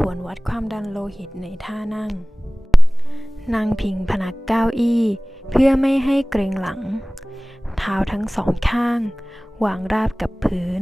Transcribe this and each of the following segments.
ควนวัดความดันโลหิตในท่านั่ง นั่งพิงพนักเก้าอี้ เพื่อไม่ให้เกรงหลัง เท้าทั้งสองข้าง วางราบกับพื้น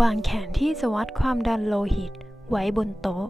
วางแขนที่จะวัดความดันโลหิตไว้บนโต๊ะ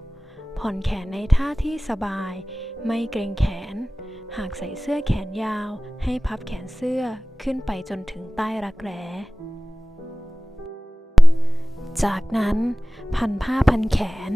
ผ่อนแขนในท่าที่สบาย ไม่เกรงแขน หากใส่เสื้อแขนยาวให้พับแขนเสื้อขึ้นไปจนถึงใต้รักแร้ จากนั้นพันผ้าพันแขน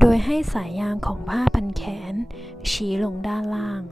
โดยให้สายยางของผ้าพันแขน ชี้ลงด้านล่าง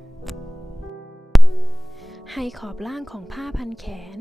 ให้ขอบล่างของผ้าพันแขน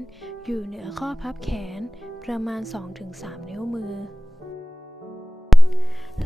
อยู่เหนือข้อพับแขนประมาณ 2-3 นิ้วมือ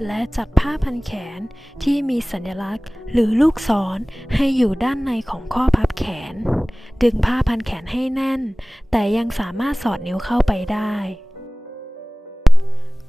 และจัดผ้าพันแขนที่มีสัญลักษณ์หรือลูกศรให้อยู่ด้านในของข้อพับแขน ดึงผ้าพันแขนให้แน่น แต่ยังสามารถสอดนิ้วเข้าไปได้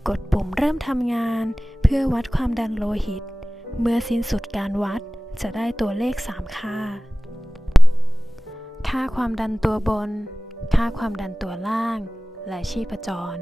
กดปุ่มเริ่มทำงาน เพื่อวัดความดันโลหิต เมื่อสิ้นสุดการวัดจะได้ตัวเลข 3 ค่า ค่าความดันตัวบน ค่าความดันตัวล่าง และชีพจร